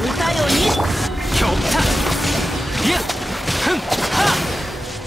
歌よに極端いやふんは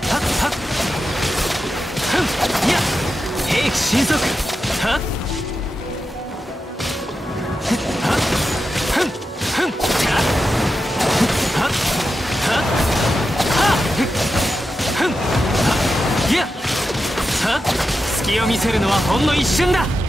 はっはっふんいや兵器神速はっはっふんふんはっはっはっはっふんはっいやはっ隙を見せるのはほんの一瞬だ。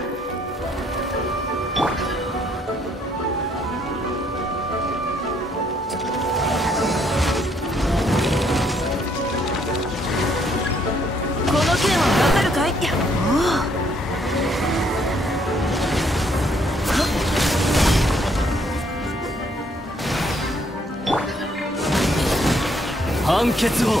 判決を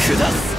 下す。